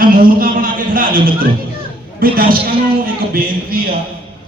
ਇਹ ਮੂਰਤਾਂ ਬਣਾ ਕੇ ਖੜਾ ਲਿਓ ਮਿੱਤਰੋ। ਵੀ ਦਰਸ਼ਕਾਂ ਨੂੰ ਇੱਕ ਬੇਨਤੀ ਆ,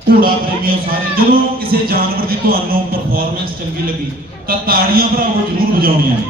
ਘੋੜਾ ਪ੍ਰੇਮੀਓ ਸਾਰੇ, ਜਦੋਂ ਕਿਸੇ ਜਾਨਵਰ ਦੀ ਤੁਹਾਨੂੰ ਪਰਫਾਰਮੈਂਸ ਚੰਗੀ ਲੱਗੀ, ਤਾਂ ਤਾੜੀਆਂ ਭਰਾਵੋ ਜ਼ਰੂਰ ਵਜਾਉਣੀਆਂ ਨੇ।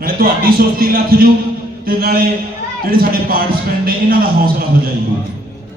ਨਾਲੇ ਤੁਹਾਡੀ ਸੁਸਤੀ ਲੱਥ ਜੂ ਤੇ ਨਾਲੇ ਜਿਹੜੇ ਸਾਡੇ ਪਾਰਟਿਸਪੈਂਟ ਨੇ, ਇਹਨਾਂ ਦਾ ਹੌਸਲਾ ਹੋ ਹੋਊਗੀ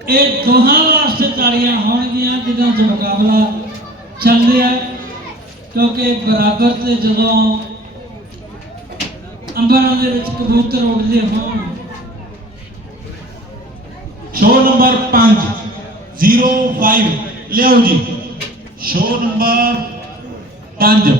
ਇਹ ਦੋਹਾਂ ਵਾਸਤੇ ਤਾਲੀਆਂ ਹੋਣਗੀਆਂ ਜਿਹਨਾਂ 'ਚ ਮੁਕਾਬਲਾ ਚੱਲ ਰਿਹਾ ਕਿਉਂਕਿ ਬਰਾਬਰ ਤੇ ਜਦੋਂ ਅੰਬਰਾਂ ਦੇ ਵਿੱਚ ਕਬੂਤਰ ਉੱਡਦੇ ਹੋਣ ਸ਼ੋ ਨੰਬਰ 5 05 ਲਿਆਓ ਜੀ। ਸ਼ੋ ਨੰਬਰ 5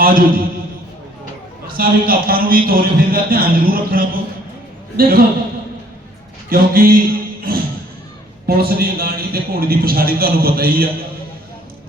ਆਜੋ ਜੀ। ਸਾਹਿਬ ਇੱਕ ਆਪਾਂ ਨੂੰ ਵੀ ਤੋਰੇ ਫੇਰ ਦਾ ਧਿਆਨ ਜ਼ਰੂਰ ਰੱਖਣਾ ਪਊ। ਦੇਖੋ। ਕਿਉਂਕਿ ਪੁਲਿਸ ਦੀ ਗਾੜੀ ਤੇ ਘੋੜੀ ਦੀ ਪਛਾੜੀ ਤੁਹਾਨੂੰ ਪਤਾ ਹੀ ਆ।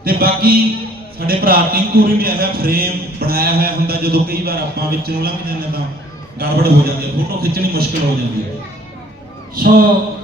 ਤੇ ਬਾਕੀ ਸਾਡੇ ਭਰਾ ਟਿੰਕੂ ਵੀ ਆਇਆ ਫਰੇਮ ਬਣਾਇਆ ਹੋਇਆ ਹੁੰਦਾ ਜਦੋਂ ਕਈ ਵਾਰ ਆਪਾਂ ਵਿੱਚ ਨੂੰ ਲੰਘ ਜਾਂਦੇ ਤਾਂ ਗੜਬੜ ਹੋ ਜਾਂਦੀ ਹੈ ਫੋਟੋ ਖਿੱਚਣੀ ਮੁਸ਼ਕਲ ਹੋ ਜਾਂਦੀ ਹੈ ਸੋ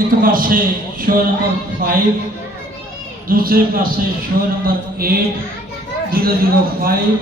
ਇੱਕ ਪਾਸੇ ਸ਼ੋ ਨੰਬਰ 5 ਦੂਸਰੇ ਪਾਸੇ ਸ਼ੋ ਨੰਬਰ 8 005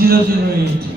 008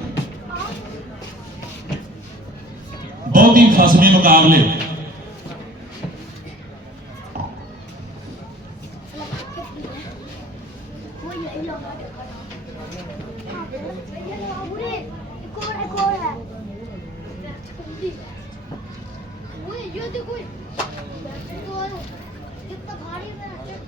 ਬਹੁਤ ਹੀ ਫਸਵੇਂ ਮੁਕਾਬਲੇ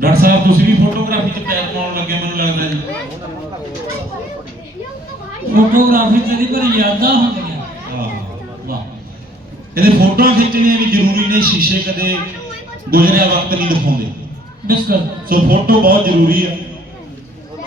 ਡਾਕਟਰ ਸਾਹਿਬ ਤੁਸੀਂ ਵੀ ਫੋਟੋਗ੍ਰਾਫੀ 'ਚ ਪੈਰ ਪਾਉਣ ਲੱਗੇ ਮੈਨੂੰ ਲੱਗਦਾ ਜੀ। ਫੋਟੋਗ੍ਰਾਫੀ ਤੇ ਨਹੀਂ ਪਰ ਯਾਦਾਂ ਹੁੰਦੀਆਂ। ਵਾਹ ਵਾਹ। ਇਹਦੇ ਫੋਟੋਆਂ ਖਿੱਚਣੀਆਂ ਵੀ ਜ਼ਰੂਰੀ ਨੇ ਸ਼ੀਸ਼ੇ ਕਦੇ ਗੁਜ਼ਰਿਆ ਵਕਤ ਨਹੀਂ ਦਿਖਾਉਂਦੇ। ਬਿਲਕੁਲ। ਸੋ ਫੋਟੋ ਬਹੁਤ ਜ਼ਰੂਰੀ ਆ।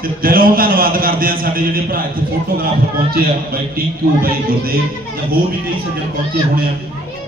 ਤੇ ਦਿਲੋਂ ਧੰਨਵਾਦ ਕਰਦੇ ਆ ਸਾਡੇ ਜਿਹੜੇ ਭਰਾ ਇੱਥੇ ਫੋਟੋਗ੍ਰਾਫਰ ਪਹੁੰਚੇ ਆ ਬਾਈ ਟਿੰਕੂ ਬਾਈ ਗੁਰਦੇਵ ਜਾਂ ਹੋਰ ਵੀ ਕਈ ਸੱਜਣ ਪਹੁੰਚੇ ਹੋਣੇ ਆ।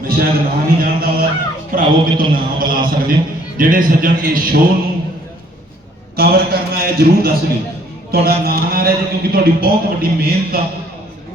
ਮੈਂ ਸ਼ਾਇਦ ਨਾਮ ਨਹੀਂ ਜਾਣਦਾ ਉਹਦਾ। ਭਰਾਵੋ ਕਿਤੋਂ ਨਾਮ ਬੁਲਾ ਸਕਦੇ ਹੋ? ਜਿਹੜੇ ਸੱਜਣ ਇਸ ਸ਼ੋਅ ਨੂੰ ਕਵਰ ਕਰਨਾ ਹੈ ਜਰੂਰ ਦੱਸ ਦਿਓ। ਤੁਹਾਡਾ ਨਾਮ ਨਾ ਰਹੇ ਕਿਉਂਕਿ ਤੁਹਾਡੀ ਬਹੁਤ ਵੱਡੀ ਮਿਹਨਤ ਆ।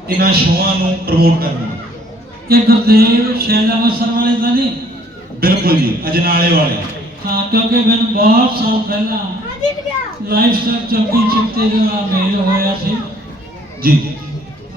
ਇਹਨਾਂ ਸ਼ੋਆਂ ਨੂੰ ਪ੍ਰਮੋਟ ਕਰਨਾ ਇਹ ਗੁਰਦੇਵ ਸ਼ੈਲਾ ਵਸਰ ਵਾਲੇ ਦਾ ਨਹੀਂ? ਬਿਲਕੁਲ ਜੀ ਅਜਨਾਲੇ ਵਾਲੇ। ਹਾਂ ਕਿਉਂਕਿ ਮੈਨੂੰ ਬਹੁਤ ਸਾਲ ਪਹਿਲਾਂ ਲਾਈਫ ਸਟਾਈਲ ਚੈਂਪੀਅਨਸ਼ਿਪ ਤੇ ਜਿਹੜਾ ਮੇਲ ਹੋਇਆ ਸੀ। ਜੀ।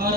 ਔਰ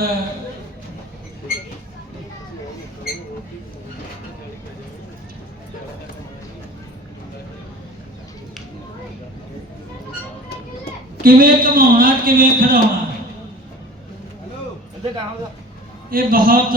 ਕਿਵੇਂ ਕਮਾਉਣਾ ਕਿਵੇਂ ਖੜਾਉਣਾ ਇਹ ਬਹੁਤ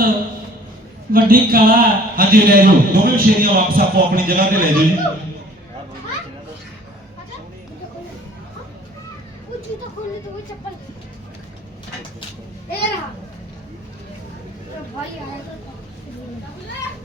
ਵੱਡੀ ਕਲਾ ਹੈ ਹਾਂਜੀ ਲੈ ਜਾਓ ਦੋਵੇਂ ਸ਼ੇਰੀਆਂ ਵਾਪਸ ਆਪੋ ਆਪਣੀ ਜਗ੍ਹਾ ਤੇ ਲੈ ਜਾਓ ਜੀ जूता खोलने तो वो चप्पल ए रहा मेरा भाई आया तो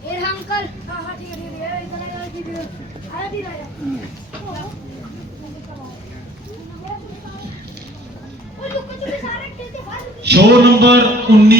ए रहा अंकल हाँ हाँ ठीक है ठीक है इधर आया ठीक है आया ठीक है ਸ਼ੋ ਨੰਬਰ 19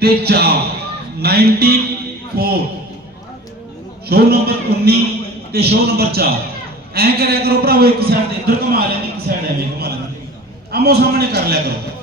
ਤੇ 4 194 ਸ਼ੋ ਨੰਬਰ 19 ਤੇ ਸ਼ੋ ਨੰਬਰ 4 ਐਂ ਕਰਿਆ ਕਰੋ ਭਰਾਵੋ ਇੱਕ ਸਾਈਡ ਤੇ ਇੱਧਰ ਘੁਮਾ ਲੈਣੀ ਇੱਕ ਸਾਈਡ ਐਵੇਂ ਘੁਮਾ ਲੈਣੀ ਆਮੋ ਸਾਹਮਣੇ ਕਰ ਲਿਆ ਕਰੋ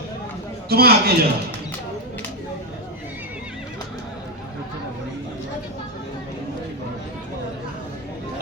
ਘੁਮਾ ਕੇ ਜਰਾ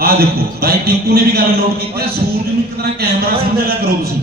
ਆ ਦੇਖੋ ਰਾਈਟ ਟੀਕੂ ਨੇ ਵੀ ਗੱਲ ਨੋਟ ਕੀਤੀ ਹੈ ਸੂਰਜ ਨੂੰ ਇੱਕ ਤਰ੍ਹਾਂ ਕੈਮਰਾ ਸਮਝ ਲਿਆ ਕਰੋ ਤੁਸੀਂ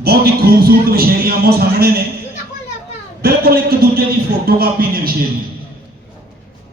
ਬਹੁਤ ਹੀ ਖੂਬਸੂਰਤ ਵਿਸ਼ੇਲੀਆਂ ਮੋ ਸਾਹਮਣੇ ਨੇ। ਬਿਲਕੁਲ ਇੱਕ ਦੂਜੇ ਦੀ ਫੋਟੋ ਕਾਪੀ ਨੇ ਵਿਸ਼ੇਲੀ।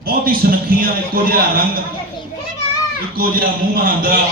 ਬਹੁਤ ਹੀ ਸੁਨੱਖੀਆਂ, ਇੱਕੋ ਜਿਹਾ ਰੰਗ, ਇੱਕੋ ਜਿਹਾ ਮੂੰਹ ਮਹਾਂਦਰਾ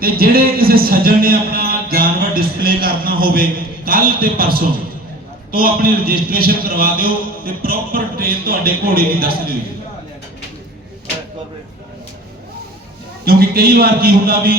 ਤੇ ਜਿਹੜੇ ਕਿਸੇ ਸੱਜਣ ਨੇ ਆਪਣਾ ਜਾਨਵਰ ਡਿਸਪਲੇ ਕਰਨਾ ਹੋਵੇ ਕੱਲ ਤੇ ਪਰਸੋਂ। ਤੋਂ ਆਪਣੀ ਰਜਿਸਟ੍ਰੇਸ਼ਨ ਕਰਵਾ ਦਿਓ ਤੇ ਪ੍ਰੋਪਰ ਟ੍ਰੇਨ ਤੁਹਾਡੇ ਘੋੜੇ ਦੀ ਦੱਸ ਦਿਓ ਕਿਉਂਕਿ ਕਈ ਵਾਰ ਕੀ ਹੁੰਦਾ ਵੀ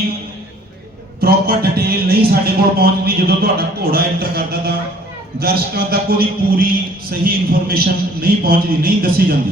ਪ੍ਰੋਪਰ ਡਿਟੇਲ ਨਹੀਂ ਸਾਡੇ ਕੋਲ ਪਹੁੰਚਦੀ, ਜਦੋਂ ਤੁਹਾਡਾ ਘੋੜਾ ਐਂਟਰ ਕਰਦਾ ਤਾਂ ਦਰਸ਼ਕਾਂ ਤੱਕ ਉਹਦੀ ਪੂਰੀ ਸਹੀ ਇਨਫੋਰਮੇਸ਼ਨ ਨਹੀਂ ਪਹੁੰਚਦੀ, ਨਹੀਂ ਦੱਸੀ ਜਾਂਦੀ।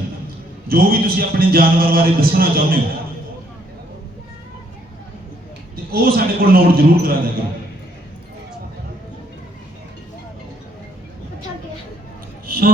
ਜੋ ਵੀ ਤੁਸੀਂ ਆਪਣੇ ਜਾਨਵਰ ਬਾਰੇ ਦੱਸਣਾ ਚਾਹੁੰਦੇ ਹੋ। ਤੇ ਉਹ ਸਾਡੇ ਕੋਲ ਨੋਟ ਜ਼ਰੂਰ ਕਰਾ ਦਿਆ ਕਰੋ। ਸੋ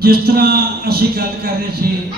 ਜਿਸ ਤਰ੍ਹਾਂ ਅਸੀਂ ਗੱਲ ਕਰ ਰਹੇ ਸੀ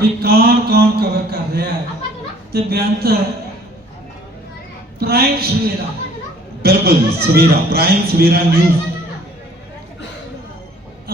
ਵੀ ਕੌਣ ਕੌਣ ਕਵਰ ਕਰ ਰਿਹਾ ਹੈ ਤੇ ਬੇਅੰਤ ਪ੍ਰਾਈਮ ਸਵੇਰਾ। ਬਿਲਕੁਲ ਸਵੇਰਾ ਪ੍ਰਾਈਮ ਸਵੇਰਾ ਨਿਊਜ਼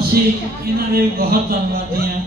ਅਸੀਂ ਇਹਨਾਂ ਦੇ ਬਹੁਤ ਧੰਨਵਾਦੀ ਹਾਂ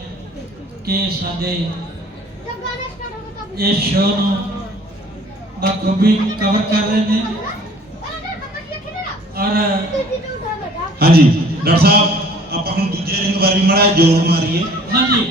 ਕਿ ਸਾਡੇ ਇਸ ਸ਼ੋਅ ਨੂੰ ਬਖੂਬੀ ਕਵਰ ਕਰ ਰਹੇ ਨੇ। ਔਰ ਹਾਂਜੀ। ਡਾਕਟਰ ਸਾਹਿਬ ਆਪਾਂ ਹੁਣ ਦੂਜੇ ਰਿੰਗ ਬਾਰੇ ਵੀ ਮੜਾ ਜੋਰ ਮਾਰੀਏ। ਹਾਂਜੀ।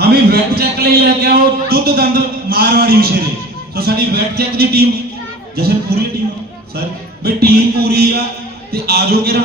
ਹਮੇ ਵੈਟ ਚੈੱਕ ਲਈ ਲੈ ਕੇ ਆਓ ਦੁੱਧ ਦੰਦ ਮਾਰਵਾੜੀ ਵਿਸ਼ੇਰੇ ਸੋ ਸਾਡੀ ਵੈਟ ਚੈੱਕ ਦੀ ਟੀਮ ਜਸ਼ਨ ਪੂਰੀ ਟੀਮ ਸਰ ਬਈ ਟੀਮ ਪੂਰੀ ਆ ਤੇ ਆਜੋ ਕਿਰਾ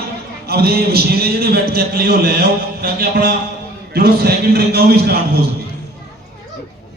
ਆਪਦੇ ਵਿਸ਼ੇਰੇ ਜਿਹੜੇ ਵੈਟ ਚੈੱਕ ਲਈ ਉਹ ਲੈ ਆਓ ਤਾਂ ਕਿ ਆਪਣਾ ਜਿਹੜਾ ਸੈਕਿੰਡ ਰਿੰਗ ਆ ਉਹ ਵੀ ਸਟਾਰਟ ਹੋ ਸਕੇ।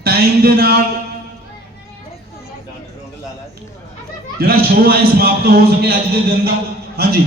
ਟਾਈਮ ਦੇ ਨਾਲ ਜਿਹੜਾ ਸ਼ੋਅ ਹੈ ਸਮਾਪਤ ਹੋ ਸਕੇ ਅੱਜ ਦੇ ਦਿਨ ਦਾ। ਹਾਂਜੀ।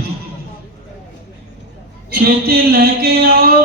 ਛੇਤੀ ਲੈ ਕੇ ਆਓ।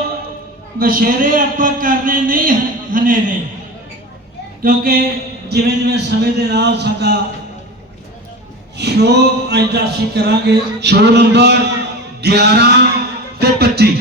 ਬਸ਼ੇਰੇ ਆਪਾਂ ਕਰਨੇ ਨਹੀਂ ਹ- ਹਨੇਰੇ। ਕਿਉਂਕਿ ਜਿਵੇਂ ਜਿਵੇਂ ਸਮੇਂ ਦੇ ਨਾਲ ਸਾਡਾ ਸ਼ੋਅ ਅੱਜ ਦਾ ਅਸੀਂ ਕਰਾਂਗੇ। ਸ਼ੋਅ ਨੰਬਰ 11 ਤੇ 25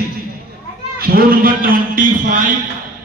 ਸ਼ੋਅ ਨੰਬਰ 25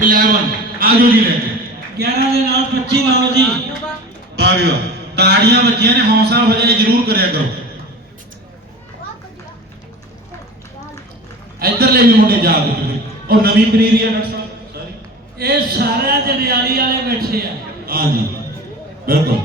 11 ਆਜੋ ਜੀ ਲੈ ਕੇ। 11 ਦੇ ਨਾਲ 25 ਲਾਓ ਜੀ। ਵਾਹ ਤਾੜੀਆਂ ਵੱਜੀਆਂ ਨੇ ਹੌਸਲਾ ਹੋ ਜਾਏ ਜਰੂਰ ਕਰਿਆ ਕਰੋ। ਇੱਧਰਲੇ ਵੀ ਮੁੰਡੇ ਜਾ ਕੇ ਉਹ ਨਵੀਂ ਪਨੀਰੀ ਆ ਡਾਕਟਰ ਸਾਹਿਬ। ਸਾਰੀ ਇਹ ਸਾਰਾ ਜਨਿਆਲੀ ਵਾਲੇ ਬੈਠੇ ਆ। ਹਾਂ ਜੀ ਬਿਲਕੁਲ।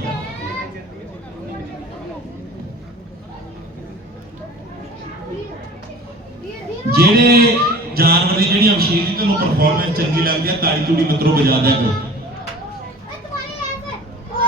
ਜਿਹੜੇ ਜਾਨਵਰ ਦੀ ਜਿਹੜੀਆਂ ਮਸ਼ੀਨਰੀ ਤੁਹਾਨੂੰ ਪਰਫਾਰਮੈਂਸ ਚੰਗੀ ਲੱਗਦੀ ਆ ਤਾੜੀ ਤੂੜੀ ਮਿੱਤਰੋ ਵਜਾ ਦਿਆ ਕਰੋ।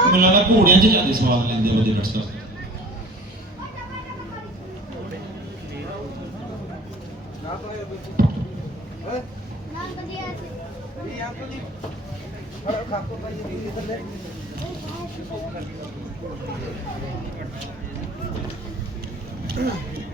ਮੈਨੂੰ ਲੱਗਦਾ ਘੋੜਿਆਂ 'ਚ ਜ਼ਿਆਦਾ ਸਵਾਦ ਲੈਂਦੇ ਆ ਬੰਦੇ ਡਾਕਟਰ ਸਾਹਿਬ।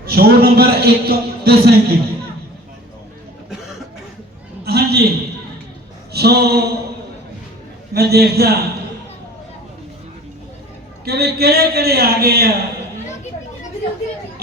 ਸ਼ੋਅ ਨੰਬਰ 1 ਤੇ 37 ਹਾਂਜੀ ਸੋ ਮੈਂ ਦੇਖਦਾ ਕਿਹੜੇ ਕਿਹੜੇ ਕਿਹੜੇ ਆ ਗਏ ਆ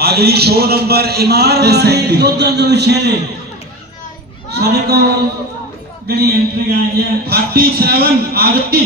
ਆਜੋ ਜੀ ਸ਼ੋਅ ਨੰਬਰ 1 ਮਾਰ ਤੇ ਵਾਲੀ 37 ਦੁੱਧ ਦੇ ਵਿਸ਼ੇਰੇ ਸਾਡੇ ਕੋਲ ਜਿਹੜੀ ਐਂਟਰੀ ਆਈਆਂ 37 ਆ ਗਈ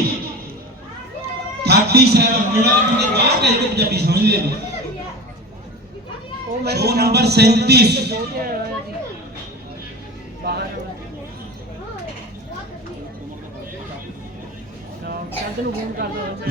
37 ਮੇਰਾ ਤੁਹਾਡੇ ਬਾਹਰ ਗਏ ਤੇ ਪੰਜਾਬੀ ਸਮਝਦੇ ਨੇ ਸ਼ੋਅ ਨੰਬਰ 37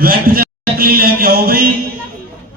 ਵੈਟ ਚੱਕ ਲਈ ਲੈ ਕੇ ਆਓ ਬਈ।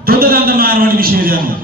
ਦੁੱਧ ਦੰਦ ਮਾਰਵਾੜੀ ਵਿਸ਼ੇਰਿਆਂ ਨੂੰ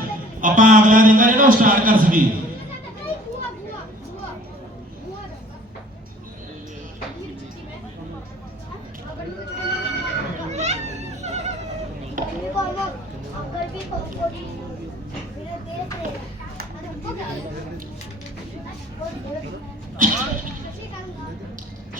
ਆਪਾਂ ਅਗਲਾ ਰਿੰਗਾ ਜਿਹੜਾ ਉਹ ਸਟਾਰਟ ਕਰ ਸਕੀਏ।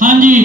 ਹਾਂਜੀ,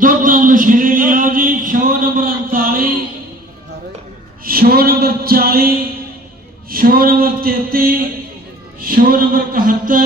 ਦੁੱਧ ਦੇ ਵਿਸ਼ੇਰੇ ਲਿਆਓ ਜੀ show number 39 show number 40 show number 33 show number 71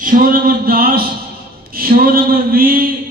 show number 10 show number 20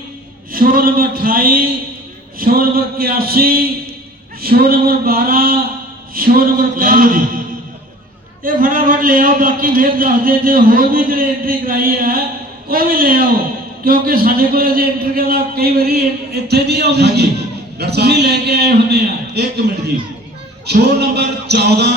show number 28 show number 81 show number 12 show number ਲੈ ਲਓ ਜੀ 61 ਇਹ ਫਟਾਫਟ ਲੈ ਆਓ ਬਾਕੀ ਫੇਰ ਦੱਸ ਦੇ ਤੇ ਹੋਰ ਵੀ ਜਿਹੜੇ ਐਂਟਰੀ ਕਰਾਈ ਹੈ ਉਹ ਵੀ ਲੈ ਆਓ ਕਿਉਂਕਿ ਸਾਡੇ ਕੋਲ ਜੇ ਐਂਟਰੀ ਦਾ ਕਈ ਵਾਰੀ ਇੱਥੇ ਦੀ ਆਉਂਦੀ ਹਾਂਜੀ, ਜੀ। ਤੁਸੀਂ ਲੈ ਕੇ ਆਏ ਹੁੰਦੇ ਆ। ਇੱਕ ਮਿੰਟ ਜੀ। ਸ਼ੋਅ ਨੰਬਰ 14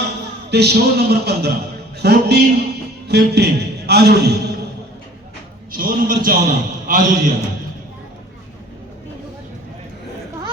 ਤੇ ਸ਼ੋਅ ਨੰਬਰ 15 14 15 ਆ ਜਾਓ ਜੀ। ਸ਼ੋਅ ਨੰਬਰ 14 ਆ ਜਾਓ ਜੀ ਆ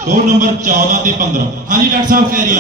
ਜਾਓ। ਨੰਬਰ 14 ਤੇ 15 ਹਾਂਜੀ, ਡਾਕਟਰ ਸਾਹਿਬ, ਕਹਿ ਰਹੀ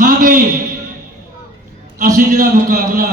ਹਾਂ ਬਈ, ਅਸੀਂ ਜਿਹੜਾ ਮੁਕਾਬਲਾ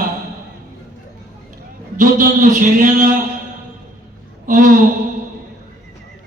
ਦੁੱਧਾਂ ਨੂੰ ਸ਼ੇਰਿਆਂ ਦਾ, ਉਹ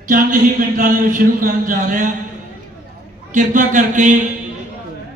ਚੰਦ ਹੀ ਮਿੰਟਾਂ ਦੇ ਵਿੱਚ ਸ਼ੁਰੂ ਕਰਨ ਜਾ ਰਿਹਾ ਕਿਰਪਾ ਕਰਕੇ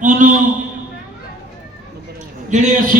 ਉਹਨੂੰ ਜਿਹੜੇ ਅਸੀਂ